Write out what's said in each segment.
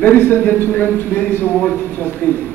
Ladies and gentlemen, today is a World Teachers Day.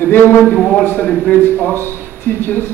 A day when the world celebrates us, teachers.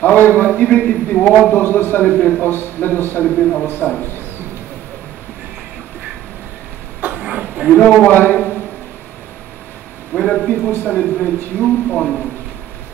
However, even if the world does not celebrate us, let us celebrate ourselves. You know why? Whether people celebrate you or not,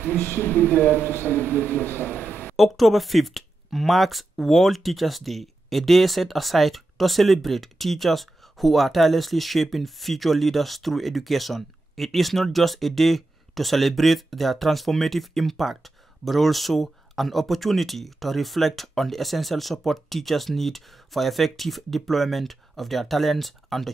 you should be there to celebrate yourself. October 5th marks World Teachers Day, a day set aside to celebrate teachers who are tirelessly shaping future leaders through education. It is not just a day to celebrate their transformative impact, but also an opportunity to reflect on the essential support teachers need for effective deployment of their talents and to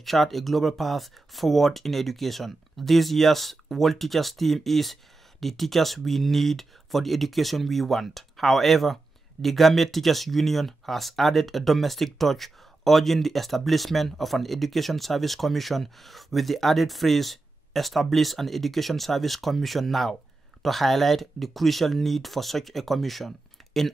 chart a global path forward in education. This year's World Teachers theme is the teachers we need for the education we want. However, the Gambia Teachers Union has added a domestic touch urging the establishment of an Education Service Commission with the added phrase, establish an Education Service Commission now, to highlight the crucial need for such a commission. In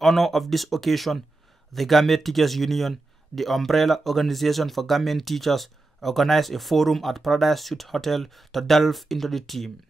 honor of this occasion, the Gambia Teachers Union, the umbrella organization for Gambian teachers, organized a forum at Paradise Suite Hotel to delve into the theme.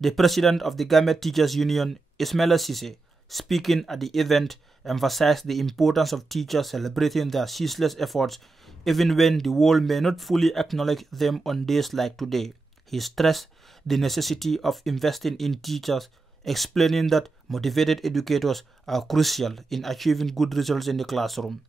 The president of the Gambia Teachers Union, Ismaila Sise, speaking at the event, emphasized the importance of teachers celebrating their ceaseless efforts even when the world may not fully acknowledge them on days like today. He stressed the necessity of investing in teachers, explaining that motivated educators are crucial in achieving good results in the classroom.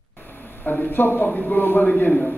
At the top of the global agenda,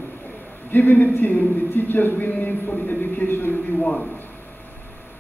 giving the team the teachers we need for the education we want.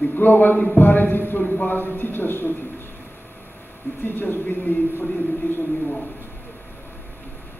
The global imperative to reverse the teacher shortage the teachers we need for the education we want.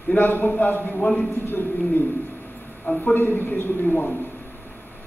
In as much as we want the teachers we need and for the education we want,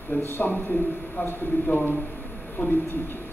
then something has to be done for the teachers.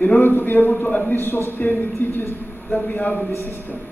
In order to be able to at least sustain the teachers that we have in the system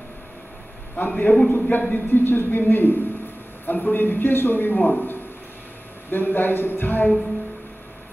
and be able to get the teachers we need and for the education we want, then there is a time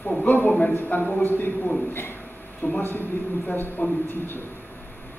for government and all stakeholders to massively invest on the teacher,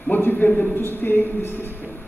motivate them to stay in the system,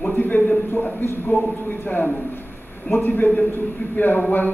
motivate them to at least go to retirement, motivate them to prepare well,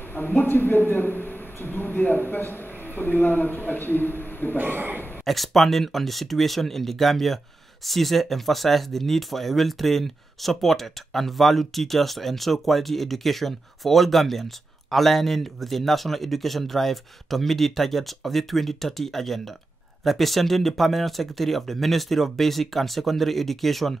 and motivate them to do their best for the learner to achieve the best. Expanding on the situation in the Gambia, Sise emphasized the need for a well-trained, supported, and valued teachers to ensure quality education for all Gambians aligning with the national education drive to meet the targets of the 2030 agenda. Representing the permanent secretary of the Ministry of Basic and Secondary Education,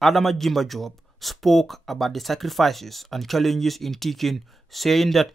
Adama Jimba Job, spoke about the sacrifices and challenges in teaching, saying that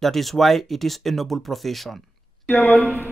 that is why it is a noble profession. Chairman,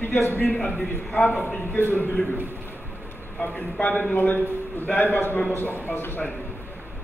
teachers being at the heart of education delivery have imparted knowledge to diverse members of our society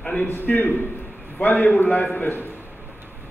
and instilled valuable life lessons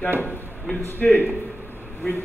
that will stay with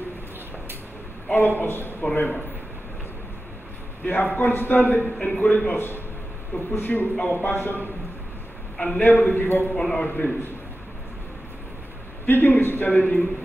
all of us forever. They have constantly encouraged us to pursue our passion and never to give up on our dreams. Teaching is challenging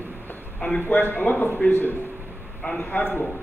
and requires a lot of patience and hard work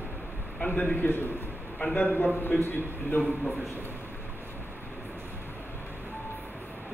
and dedication, and that's what makes it a noble profession.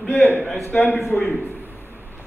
Today, I stand before you,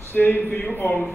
saying to you all,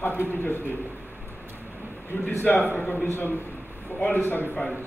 Happy Teachers Day. You deserve recognition for all the sacrifices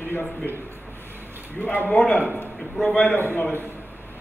You are more than a provider of knowledge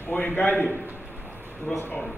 or a guardian to us all.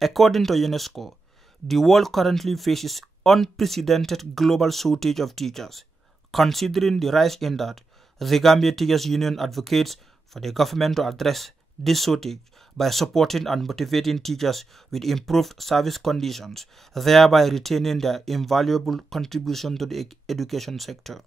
According to UNESCO, the world currently faces unprecedented global shortage of teachers. Considering the rise in that, the Gambia Teachers Union advocates for the government to address this shortage by supporting and motivating teachers with improved service conditions, thereby retaining their invaluable contribution to the education sector.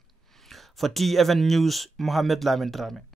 fordi D. Evan News Muhammad Lamin Drame.